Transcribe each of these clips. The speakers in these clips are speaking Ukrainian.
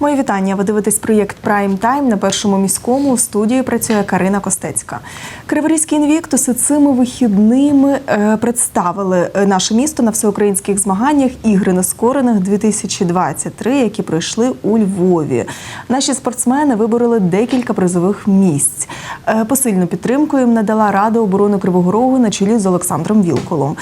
Мої вітання. Ви дивитесь проєкт Прайм Тайм на першому міському. У студії працює Карина Костецька. Криворізькі інвіктуси цими вихідними е, представили е, наше місто на всеукраїнських змаганнях ігри нескорених 2023, які пройшли у Львові. Наші спортсмени вибороли декілька призових місць. Е, Посильну підтримку їм надала Рада оборони Кривого Рогу на чолі з Олександром Вілколом.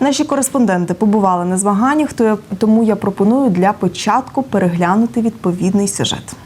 Наші кореспонденти побували на змаганнях, тому я пропоную для початку переглянути відповідний сюжет.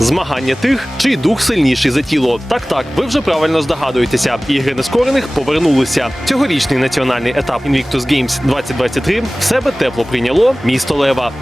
Змагання тих, чий дух сильніший за тіло. Так, так, ви вже правильно здогадуєтеся. Ігри нескорених повернулися. Цьогорічний національний етап Invictus Games 2023 в себе тепло прийняло місто Лева.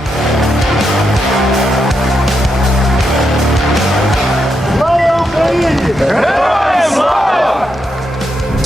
Hey!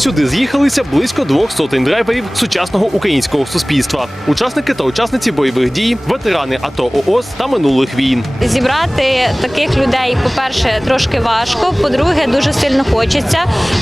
Сюди з'їхалися близько двох сотень драйверів сучасного українського суспільства, учасники та учасниці бойових дій, ветерани АТО ООС та минулих війн. Зібрати таких людей, по-перше, трошки важко. По-друге, дуже сильно хочеться.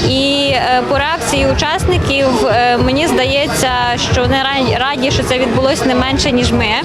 І е, по реакції учасників е, мені здається, що вони раді, що це відбулося не менше ніж ми. Е,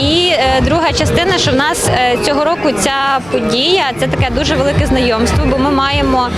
І друга частина, що в нас цього року ця подія це таке дуже велике знайомство, бо ми маємо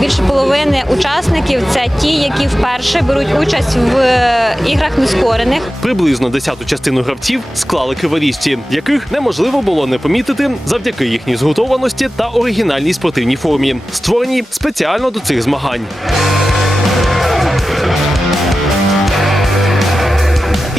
більше половини учасників. Це ті, які вперше беруть участь в е, іграх нескорених. Приблизно десяту частину гравців склали криворіжці, яких неможливо було не помітити завдяки їхній зготованості та оригінальній спортивній формі, створеній спеціально до цих змагань.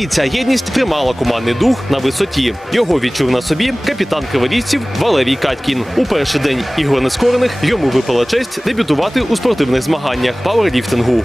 І ця єдність тримала командний дух на висоті. Його відчув на собі капітан кавалістів Валерій Катькін. У перший день ігор нескорених йому випала честь дебютувати у спортивних змаганнях пауерліфтингу.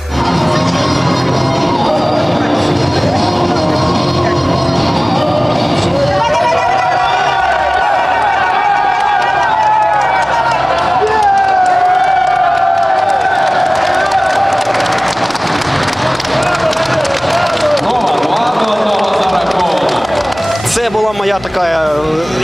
Моя така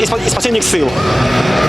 е, і спа- сил.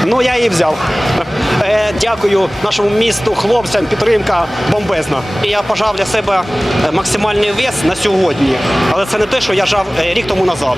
Ну я її взяв. Е, Дякую нашому місту, хлопцям, підтримка бомбезна. Я пожав для себе е, максимальний вес на сьогодні, але це не те, що я жав рік тому назад.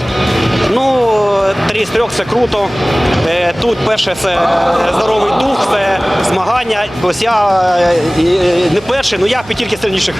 Ну, три з трьох це круто. Тут перше це здоровий дух, це змагання. Ось я не перший, але я в п'ятірки сильніших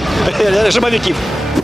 жимовиків.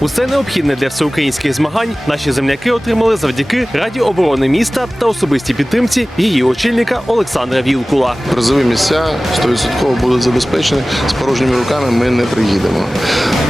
Усе необхідне для всеукраїнських змагань наші земляки отримали завдяки Раді оборони міста та особистій підтримці її очільника Олександра Вілкула. Призові місця 100% будуть забезпечені. З порожніми руками ми не приїдемо.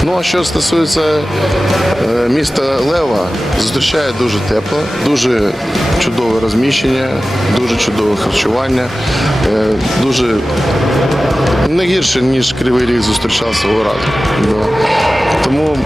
Ну а що стосується е, міста Лева, зустрічає дуже тепло, дуже чудове розміщення, дуже чудове харчування, е, дуже не гірше, ніж Кривий Ріг зустрічав свого разу. Тому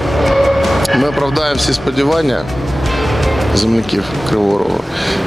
ми оправдаємо всі сподівання земляків Кривого Рогу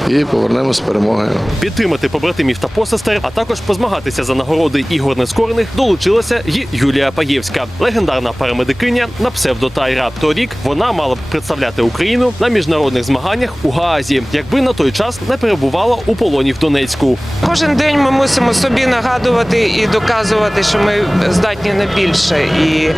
і повернемось з перемогою. Підтримати побратимів та посестер, а також позмагатися за нагороди ігор нескорених долучилася й Юлія Паєвська, легендарна парамедикиня на псевдо Тайра. Торік вона мала б представляти Україну на міжнародних змаганнях у Гаазі, якби на той час не перебувала у полоні в Донецьку. Кожен день ми мусимо собі нагадувати і доказувати, що ми здатні на більше. І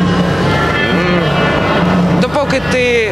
допоки ти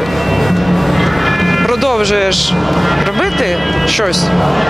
продовжуєш робити щось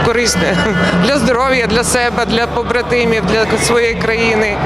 корисне для здоров'я, для себе, для побратимів, для своєї країни,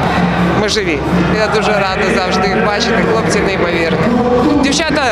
ми живі. Я дуже рада завжди бачити. Хлопці неймовірні. Дівчата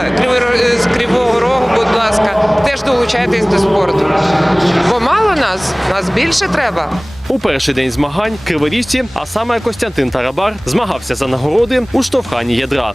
з Кривого Рогу, будь ласка, теж долучайтесь до спорту. Бо мало нас, нас більше треба. У перший день змагань криворіжці, а саме Костянтин Тарабар, змагався за нагороди у штовханні ядра.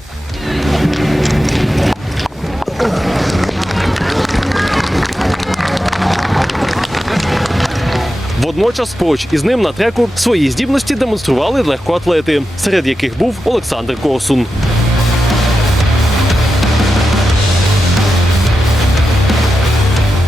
Водночас поруч із ним на треку свої здібності демонстрували легкоатлети, серед яких був Олександр Корсун.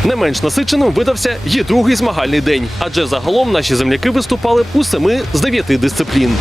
Не менш насиченим видався і другий змагальний день, адже загалом наші земляки виступали у семи з дев'яти дисциплін.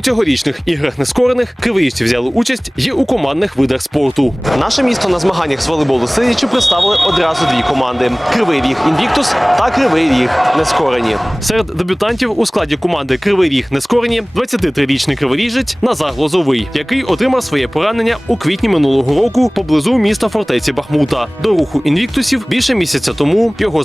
У цьогорічних іграх нескорених криворіжці взяли участь і у командних видах спорту. Наше місто на змаганнях з волейболу сидячи представили одразу дві команди: Кривий Ріг Інвіктус та Кривий Ріг Нескорені. Серед дебютантів у складі команди Кривий Ріг Нескорені 23-річний криворіжець Назар Лозовий, який отримав своє поранення у квітні минулого року поблизу міста фортеці Бахмута. До руху інвіктусів більше місяця тому його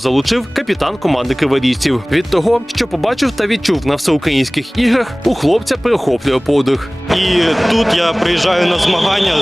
залучив капітан команди криворіжців. Від того, що побачив та відчув на всеукраїнських іграх, у хлопця перехоплює подих. І тут я приїжджаю на змагання.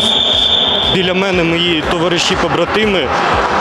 Біля мене мої товариші-побратими,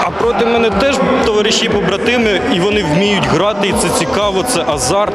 а проти мене теж товариші-побратими, і вони вміють грати, і це цікаво, це азарт.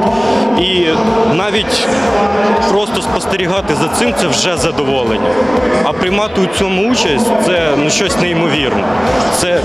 І навіть просто спостерігати за цим це вже задоволення. А приймати у цьому участь це ну, щось неймовірне. Це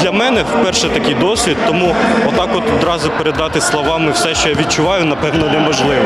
для мене вперше такий досвід, тому отак от одразу передати словами все, що я відчуваю, напевно, неможливо.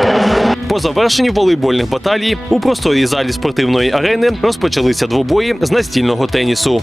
По завершенні волейбольних баталій у просторій залі спортивної арени розпочалися двобої з настільного тенісу.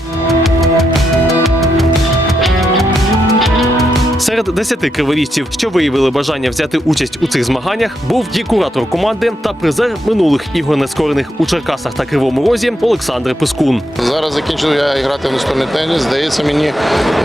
Серед десяти криворіжців, що виявили бажання взяти участь у цих змаганнях, був і куратор команди та призер минулих ігор нескорених у Черкасах та Кривому Розі Олександр Пискун. Зараз закінчив я грати в настольний теніс. Здається мені,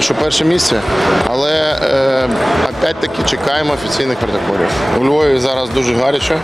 що перше місце, але е, опять-таки чекаємо офіційних протоколів. У Львові зараз дуже гаряче,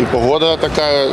і погода така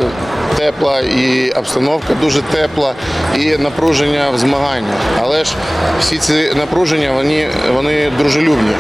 тепла, і обстановка дуже тепла, і напруження в змаганнях. Але ж всі ці напруження вони, вони дружелюбні.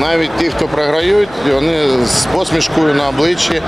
Навіть ті, хто програють, вони з посмішкою на обличчі,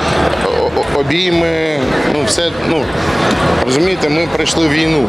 обійми, ну все, ну розумієте, ми прийшли в війну.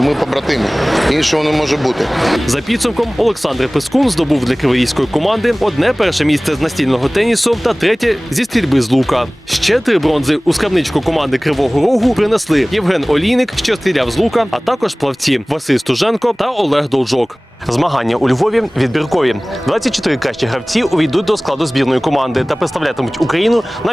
Ми побратими. Іншого не може бути. За підсумком Олександр Пискун здобув для криворізької команди одне перше місце з настільного тенісу та третє зі стрільби з лука. Ще три бронзи у скарбничку команди Кривого Рогу принесли Євген Олійник, що стріляв з лука, а також плавці Василь Стуженко та Олег Должок. Змагання у Львові відбіркові. 24 кращі гравці увійдуть до складу збірної команди та представлятимуть Україну на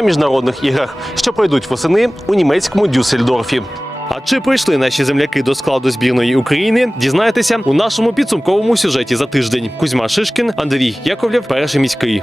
міжнародних іграх, що пройдуть восени у німецькому Дюссельдорфі. А чи прийшли наші земляки до складу збірної України? Дізнаєтеся у нашому підсумковому сюжеті за тиждень. Кузьма Шишкін, Андрій Яковлєв, перший міський.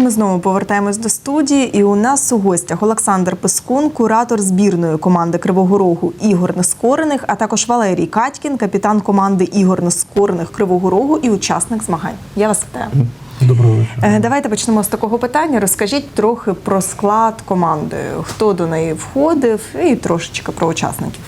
І ми знову повертаємось до студії. І у нас у гостях Олександр Пискун, куратор збірної команди Кривого Рогу Ігор Нескорених, а також Валерій Катькін, капітан команди Ігор Нескорених Кривого Рогу і учасник змагань. Я вас вітаю. Доброго вечора. Е, Давайте почнемо з такого питання. Розкажіть трохи про склад команди, хто до неї входив, і трошечки про учасників.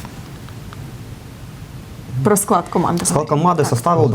Про склад команди. Склад команди составив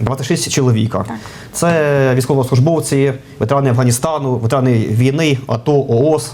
26 чоловіка. Це військовослужбовці, ветерани Афганістану, ветерани війни, АТО, ООС,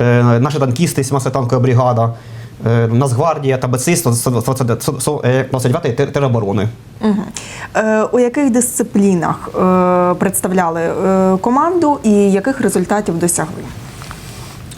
е, наші танкісти, 17 танкова бригада, е, Нацгвардія та БЦИС 29-ї тероборони. Угу. Е, у яких дисциплінах е, представляли е, команду і яких результатів досягли?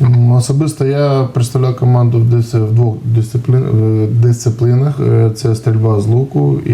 Особисто я представляв команду в, двох дисциплін, дисциплінах: Е, це стрільба з луку і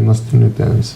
настільний теніс.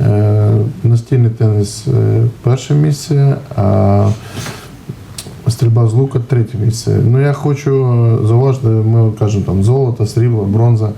Е, Настільний теніс е, перше місце, а стрільба з лука третє місце. Ну я хочу зауважити, ми кажемо там золото, срібло, бронза.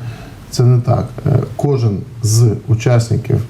Це не так. Кожен з учасників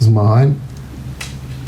змагань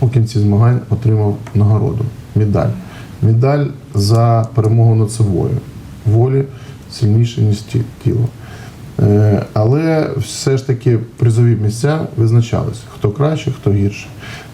у кінці змагань отримав нагороду, медаль. Медаль за перемогу над собою. Волі сильніше, ніж ті- тіло. Е, Але все ж таки призові місця визначалися, хто краще, хто гірше.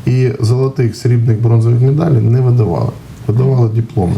І золотих, срібних, бронзових медалей не видавали. Видавали дипломи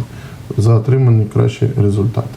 за отримані кращі результати.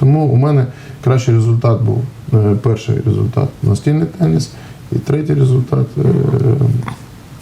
Тому у мене кращий результат був е, перший результат настільний теніс, і третій результат е,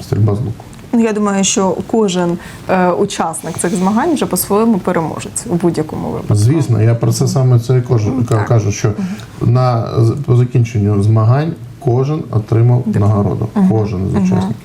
стрільба з луку. Ну, я думаю, що кожен е, учасник цих змагань вже по-своєму переможець у будь-якому випадку. Звісно, я про це саме це і кажу, Ну, так. кажу що на по закінченню змагань кожен отримав нагороду. Кожен з учасників.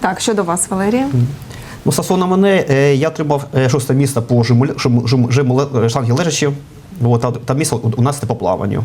Так, щодо вас, Валерія. Ну, стосовно мене, е, я отримав е, шосте місце по жиму, жиму, жиму, жиму ле- штанги лежачі. От, та, та місце у- у нас по плаванню.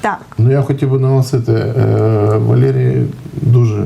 Так. Ну я хотів би наголосити, е, Валерій дуже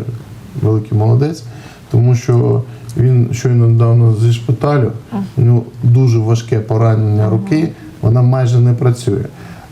великий молодець, тому що він щойно недавно зі шпиталю, у нього дуже важке поранення руки, вона майже не працює.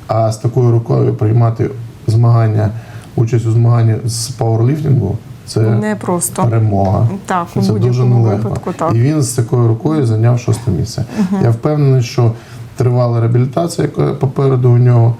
А з такою рукою приймати змагання участь у змаганні з пауерліфтингу це Не просто. перемога. Так, у це дуже нелегко. випадку, так. І він з такою рукою зайняв шосте місце. Я впевнений, що тривала реабілітація, яка попереду у нього.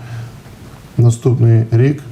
Наступний рік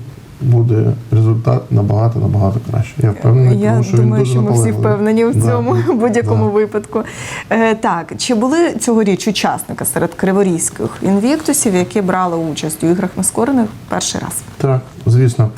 буде результат набагато набагато краще. Я впевнений, Я тому що думаю, він дуже що ми всі впевнені в цьому в будь-якому Да. випадку. Е, так, чи були цьогоріч учасники серед криворізьких інвіктусів, які брали участь у іграх нескорених перший раз? Так, звісно.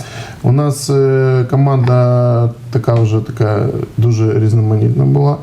У нас е, команда така вже така дуже різноманітна була.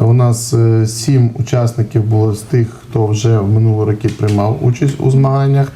У нас е, сім учасників було з тих, хто вже в минулі роки приймав участь у змаганнях.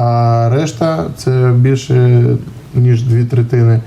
А решта це більше ніж дві третини.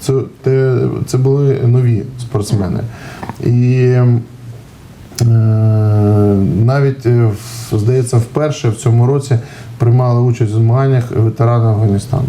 Це, те- це були нові спортсмени. І Е, Навіть е, в- здається, вперше в цьому році приймали участь у змаганнях ветерани Афганістану.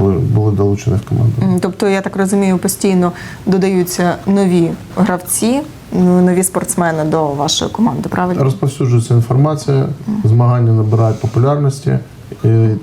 Були, були долучені в команду. Тобто, я так розумію, постійно додаються нові гравці, ну, нові спортсмени до вашої команди, правильно? Розповсюджується інформація, змагання набирають популярності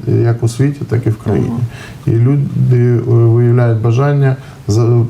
як у світі, так і в країні. І люди е, виявляють бажання,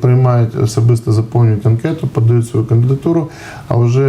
приймають особисто заповнюють анкету, подають свою кандидатуру, а вже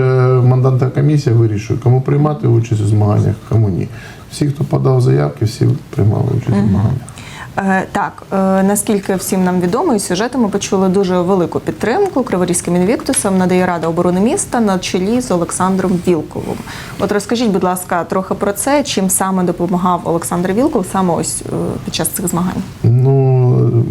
мандатна комісія вирішує, кому приймати участь у змаганнях, кому ні. Всі, хто подав заявки, всі приймали участь у змаганнях. Е, Так, е, наскільки всім нам відомо, із сюжету ми почули дуже велику підтримку Криворізьким інвіктусам надає Рада оборони міста на чолі з Олександром Вілковим. От розкажіть, будь ласка, трохи про це, чим саме допомагав Олександр Вілков саме ось е, під час цих змагань. Ну,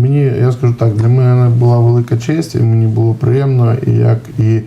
мені, я скажу так, для мене була велика честь, і мені було приємно, і як і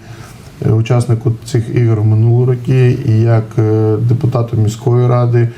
учаснику цих ігор в минулі роки, і як е, депутату міської ради,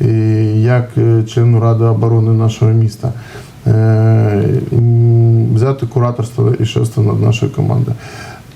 і як е, члену Ради оборони нашого міста. е, Взяти кураторство і шефство над нашою командою.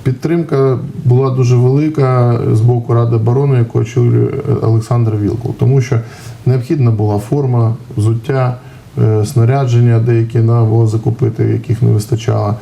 Підтримка була дуже велика з боку Ради оборони, яку очолює Олександр Вілкул, тому що необхідна була форма, взуття, е, снарядження, деякі треба було закупити, яких не вистачало.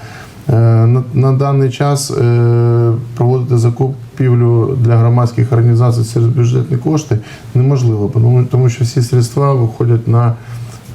Е, На, на даний час е, проводити закупівлю для громадських організацій через бюджетні кошти неможливо, тому, тому що всі средства виходять на,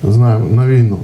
знаємо, на війну,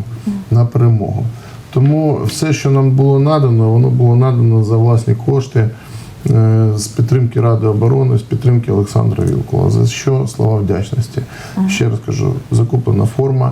на перемогу. Тому все, що нам було надано, воно було надано за власні кошти е, з підтримки Ради оборони, з підтримки Олександра Вілкова. За що слова вдячності. Ще раз кажу, закуплена форма,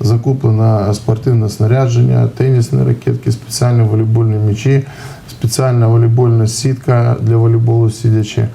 закуплено спортивне снарядження, тенісні ракетки, спеціальні волейбольні м'ячі, спеціальна волейбольна сітка для волейболу сидячи.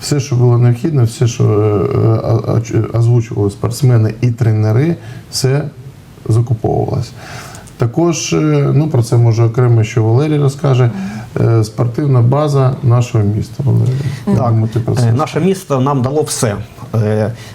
Все, що було необхідно, все, що е, е, озвучували спортсмени і тренери, все закуповувалось. Також, е, ну про це може окремо ще Валерій розкаже. е, Спортивна база нашого міста. Валерій, Так, е, наше місто нам дало все.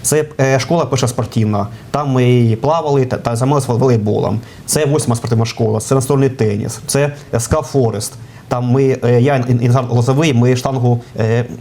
Це школа перша спортивна. Там ми плавали та, займалися волейболом. Це восьма спортивна школа, це настольний теніс, це СК Форест. Там ми, я і Лозовий, ми штангу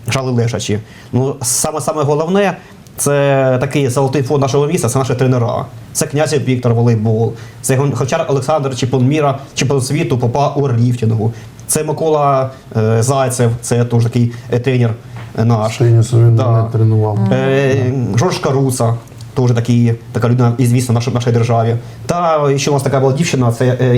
жали лежачі. Ну, саме саме головне, це такий золотий фонд нашого міста, це наші тренера. Це князів Віктор волейбол, це Гон- Гончар Олександр, чемпіон міра, світу, попа у ріфтингу. Це Микола е, Зайцев, це теж такий е, тренер е, наш. Тенісу він Да. мене тренував. Е, Жорж Каруса, теж такий, така людина ізвісна в нашій, нашій державі. Та ще у нас така була дівчина, це е,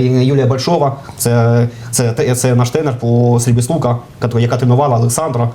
Юлія Большова, це, це, це, це наш тренер по стрільбі з лука, яка- яка тренувала Олександра.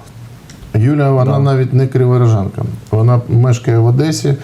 Юля, вона Да. навіть не криворожанка. Вона мешкає в Одесі,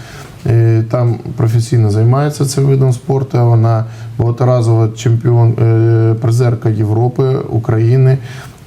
і там професійно займається цим видом спорту. Вона багаторазова чемпіон, е, призерка Європи, України.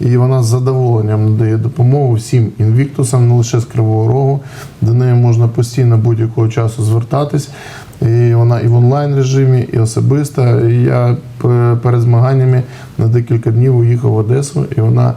І вона з задоволенням надає допомогу всім інвіктусам, не лише з Кривого Рогу. До неї можна постійно будь-якого часу звертатись. І вона і в онлайн режимі, і особисто. І я перед змаганнями на декілька днів уїхав в Одесу, і вона е,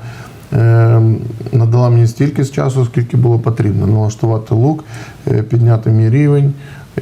надала мені стільки з часу, скільки було потрібно. Налаштувати лук, е, підняти мій рівень.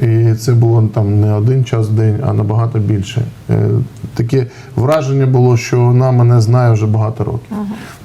І це було там не один час в день, а набагато більше. Е, Таке враження було, що вона мене знає вже багато років.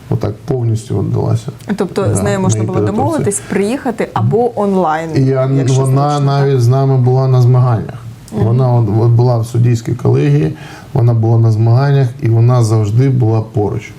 Отак повністю віддалася. Тобто Да, з нею можна було домовитись, приїхати або онлайн. І я, вона навіть з нами була на змаганнях. Вона от, от була в суддійській колегії, вона була на змаганнях і вона завжди була поруч.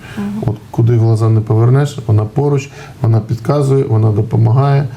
От куди глаза не повернеш, вона поруч, вона підказує, вона допомагає,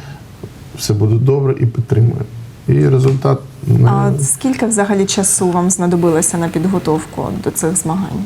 все буде добре і підтримує. І результат Не- А скільки взагалі часу вам знадобилося на підготовку до цих змагань?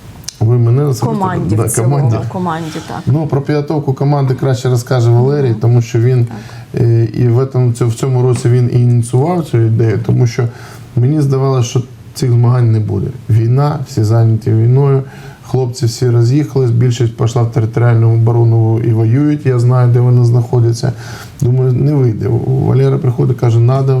Ви мене особисто- Команді Да, в цілому, команді. команді, так. Ну, про підготовку команди краще розкаже Валерій, тому що він е, і в цьому, в цьому році він і ініціював цю ідею, тому що мені здавалося, що цих змагань не буде. Війна, всі зайняті війною, хлопці всі роз'їхались, більшість пішла в територіальну оборону і воюють. Я знаю, де вони знаходяться. Думаю, не вийде. Валера приходить, каже, треба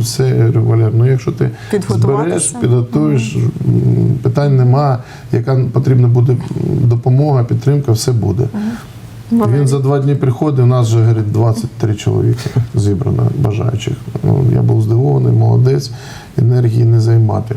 все. Я говорю, Валер, ну якщо ти збереш, підготуєш, м, питань нема, яка потрібна буде допомога, підтримка, все буде. Він за два дні приходить, у нас вже говорить, 23 чоловіка зібрано бажаючих. Ну, я був здивований, молодець, енергії не займати.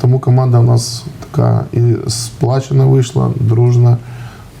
Тому команда у нас така і сплачена вийшла, дружна,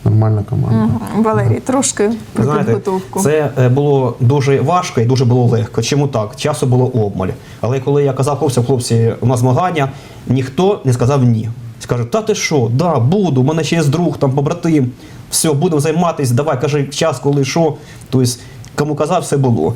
нормальна команда. Мгм. Валерій, трошки про Знаєте, підготовку. це е, було дуже важко і дуже було легко. Чому так? Часу було обмаль. Але коли я казав хлопцям, хлопці, у нас змагання, ніхто не сказав ні. Скаже, та ти що, да, буду, у мене ще є друг, там побратим, все, будемо займатися, давай, кажи час, коли що. Тобто, кому казав, все було.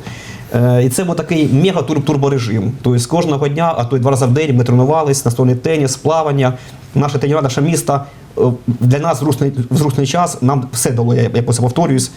Е, і це був такий мега-турборежим. Тобто кожного дня, а то й два рази в день ми тренувалися, настольний теніс, плавання. Наше тренування, наше місто. е, Для нас зручний, зручний час нам все дало, я, я просто повторююсь.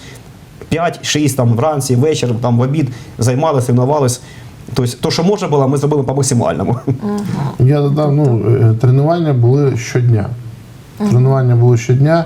5-6 там вранці, ввечері, там в обід займалися, тренувалися. Тобто, то, що можна було, ми зробили по максимальному. Я додав, ну, е, тренування були щодня. Тренування було щодня,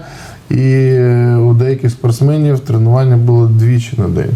і е, у деяких спортсменів тренування було двічі на день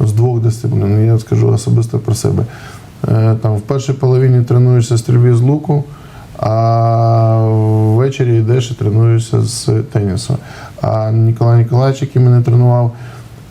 з двох дисциплін. Я скажу особисто про себе. Там в першій половині тренуєшся стрільбі з луку, а ввечері йдеш і тренуєшся з тенісу. А Ніколай Ніколаєвич, який мене тренував,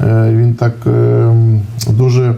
е, він так е, дуже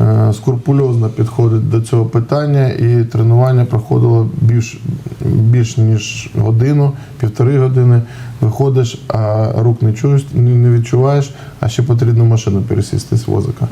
е, скрупульозно підходить до цього питання, і тренування проходило більш, більш ніж годину, півтори години. Виходиш, а рук не чуєш, не відчуваєш, а ще потрібно машину пересісти з возика.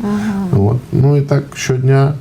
От. Ну і так щодня.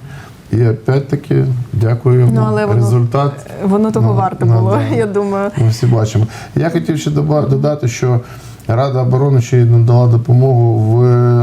І опять-таки дякую. Ну, але воно- результат. Воно того Ну, варто ну, було, да. я думаю. Ми всі бачимо. Я хотів ще додати, що Рада оборони ще й надала допомогу в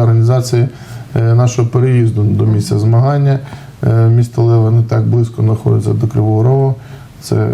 організації е, нашого переїзду до місця змагання. Е, Місто Лева не так близько знаходиться до Кривого Рогу. Це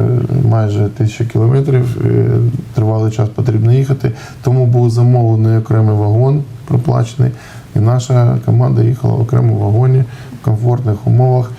майже тисяча кілометрів. е, Тривалий час потрібно їхати. Тому був замовлений окремий вагон проплачений. І наша команда їхала в окремому вагоні комфортних умовах.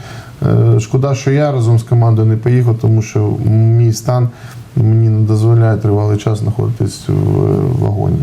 Е, Шкода, що я разом з командою не поїхав, тому що мій стан мені не дозволяє тривалий час знаходитись в вагоні.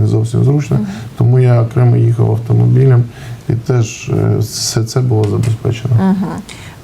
Не зовсім зручно. Тому я окремо їхав автомобілем і теж е, все це було забезпечено.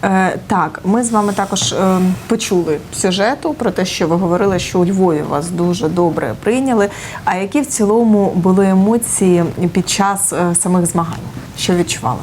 Е, так, ми з вами також е, почули сюжету про те, що ви говорили, що у Львові вас дуже добре прийняли. А які в цілому були емоції під час е, самих змагань? Що відчували?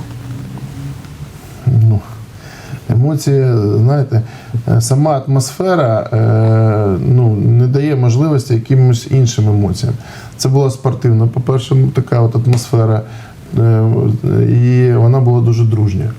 Емоції, знаєте, е, сама атмосфера е, ну, не дає можливості якимось іншим емоціям. Це була спортивна, по-перше, така от атмосфера, е, і вона була дуже дружня.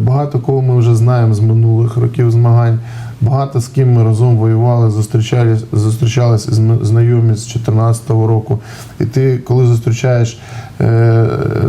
Багато кого ми вже знаємо з минулих років змагань. Багато з ким ми разом воювали, зустрічались, зустрічались знайомі з 2014 року. І ти, коли зустрічаєш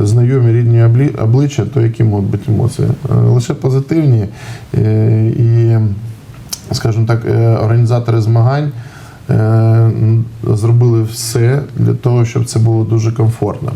знайомі рідні обличчя, то які можуть бути емоції? Е, лише позитивні. Е, і, скажімо так, е, організатори змагань е, зробили все для того, щоб це було дуже комфортно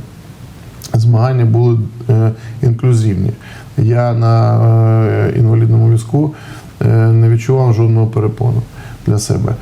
змагання були е, інклюзивні. Я на е, інвалідному візку е, не відчував жодного перепону для себе.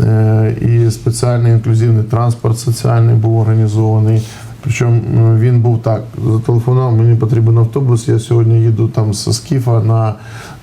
Е, і спеціальний інклюзивний транспорт соціальний був організований. Причому е, він був так: зателефонував, мені потрібен автобус. Я сьогодні їду там з Скіфа на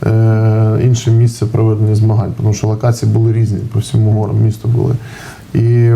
е, інше місце проведення змагань, тому що локації були різні, по всьому гору місту були. І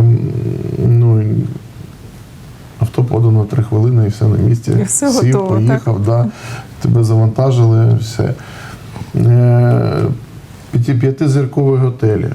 ну, Авто подано три хвилини і все на місці. І все Сів, готово, поїхав, да. тебе завантажили, все. Е, п'яти- П'ятизіркові готелі.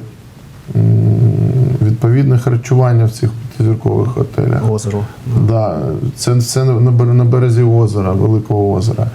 Відповідне харчування в цих п'ятизіркових готелях. Озеро. Да, це все на на березі озера, Великого озера.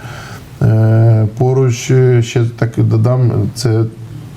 Е, поруч е, ще так додам, це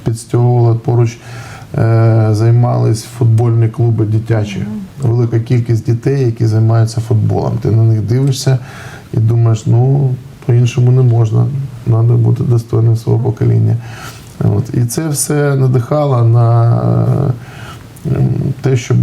підстягувало поруч. Е, займались футбольні клуби дитячі. Велика кількість дітей, які займаються футболом. Ти на них дивишся і думаєш, ну по-іншому не можна. треба бути достойним свого покоління. От. І це все надихало на е, те, щоб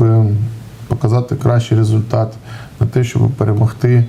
показати кращий результат, на те, щоб перемогти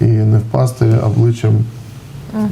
і не впасти обличчям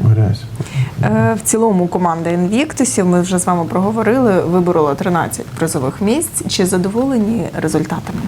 в грязь. Е, В цілому команда інвіктусів, ми вже з вами проговорили, виборола 13 призових місць. Чи задоволені результатами?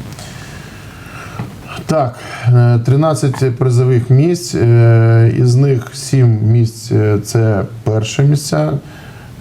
Так, е, 13 призових місць, е, із них 7 місць е, це перше місця,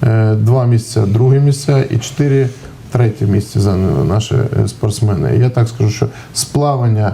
2 місця друге місця і 4 третє місце зайняли наші е, спортсмени. Я так скажу, що з плавання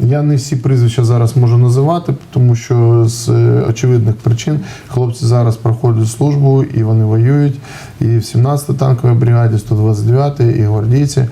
я не всі прізвища зараз можу називати, тому що з е, очевидних причин хлопці зараз проходять службу і вони воюють. І в 17-й танковій бригаді, 129-й, і гвардійці.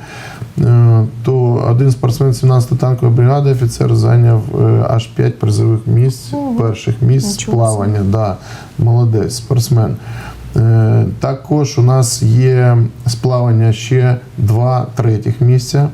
Е, То один спортсмен 17-ї танкової бригади, офіцер, зайняв аж 5 призових місць, перших місць з плавання. Да, молодець, спортсмен. Е, Також у нас є з плавання ще два третіх місця.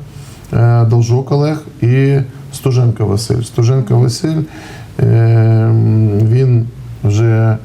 Е, Должок Олег і Стуженко Василь. Стуженко Василь е, він вже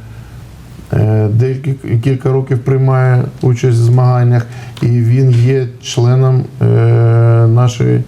декілька кілька років приймає участь в змаганнях, і він є членом нашої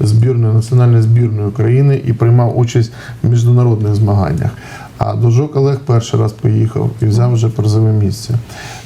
збірної національної збірної України і приймав участь в міжнародних змаганнях. А Дожок Олег перший раз поїхав і взяв вже призове місце.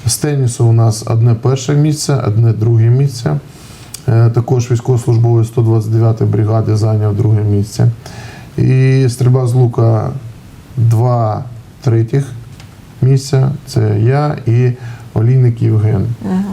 З тенісу у нас одне перше місце, одне друге місце. Е, Також військовослужбовець 129-ї бригади зайняв друге місце. І стрільба з лука два третіх місця. Це я і Олійник Євген.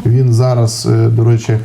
Він зараз, е, до речі,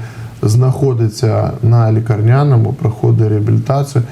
знаходиться на лікарняному, проходить реабілітацію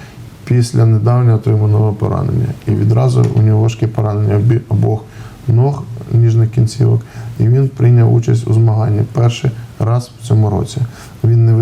після недавнього отриманого поранення. І відразу у нього важкі поранення обох ног ніжних кінцівок. І він прийняв участь у змаганні перший раз в цьому році. Він не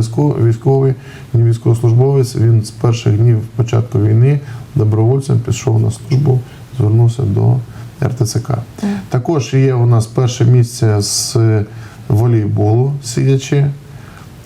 військовий, не військовослужбовець. Він з перших днів початку війни добровольцем пішов на службу, звернувся до РТЦК. Також є у нас перше місце з волейболу сидячи.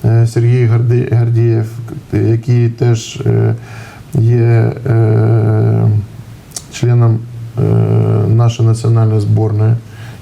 Е, Сергій Гордієв, який теж е, є е, членом е, нашої національної зборної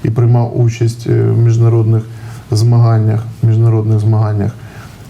і приймав участь е, в міжнародних змаганнях, міжнародних змаганнях.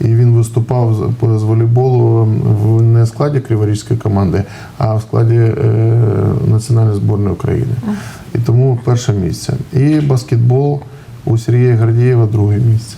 І він виступав з- з волейболу в не в складі Криворізької команди, а в складі е, національної зборної України. І тому перше місце. І баскетбол у Сергія Гордієва друге місце.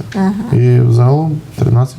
І взагалом 13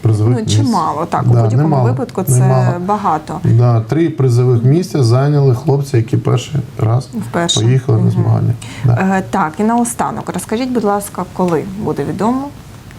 призових Ну, місць. чимало, так. У будь-якому немало, випадку це немало. багато. Да, три призових місця зайняли хлопці, які перший раз Вперше. поїхали на змагання. Да. Е, Так, і наостанок, розкажіть, будь ласка, коли буде відомо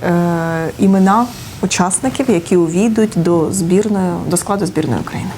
е, імена учасників, які увійдуть до збірної, до складу збірної України?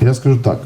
Я скажу так.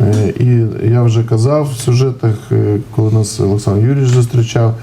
е, І я вже казав в сюжетах, е, коли нас Олександр Юрійович зустрічав.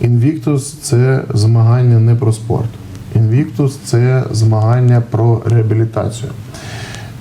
Інвіктус це змагання не про спорт. Інвіктус це змагання про реабілітацію.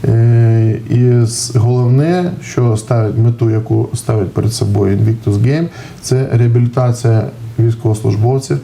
Е, І головне, що ставить мету, яку ставить перед собою Invictus Game, це реабілітація військовослужбовців,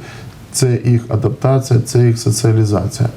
це їх адаптація, це їх соціалізація.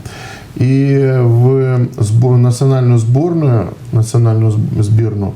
І в національну зборну, національну збірну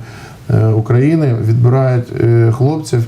е, України відбирають е, хлопців,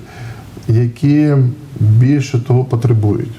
які більше того потребують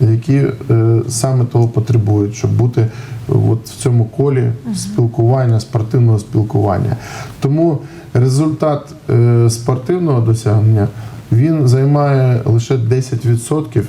які е, саме того потребують, щоб бути е, от в цьому колі спілкування, спортивного спілкування. Тому результат е, спортивного досягнення він займає лише 10%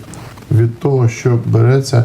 від того, що береться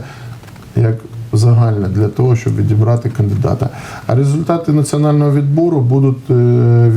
як загальне для того, щоб відібрати кандидата. А результати національного відбору будуть е,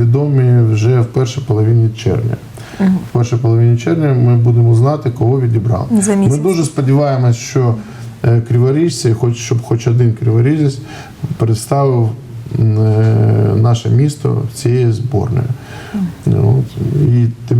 відомі вже в першій половині червня. В першій половині червня ми будемо знати, кого відібрали. Ми дуже сподіваємось, що е, криворіжці, хоч щоб хоч один криворіжець представив е, наше місто в цієї зборної.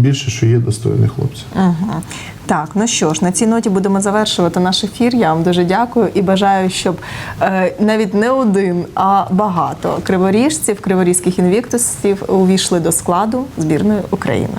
Більше, що є достойні хлопці. Угу. Так, ну що ж, на цій ноті будемо завершувати наш ефір. Я вам дуже дякую і бажаю, щоб е, навіть не один, а багато криворіжців, криворізьких інвіктусів увійшли до складу збірної України.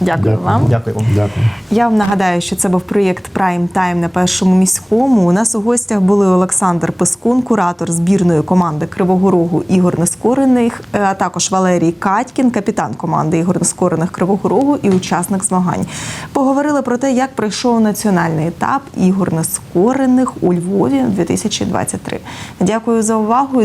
Дякую, вам. Дякую вам. Дякую. Я вам нагадаю, що це був проєкт Прайм Тайм на першому міському. У нас у гостях були Олександр Пискун, куратор збірної команди Кривого Рогу Ігор Нескорених, е, а також Валерій Катькін, капітан команди Ігор Нескорених Кривого Рогу і учасник змагань. Поговорили про те, як пройшов національний етап Ігор Нескорених у Львові 2023. Дякую за увагу і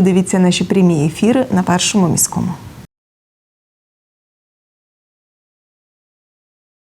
дивіться наші прямі ефіри на першому міському.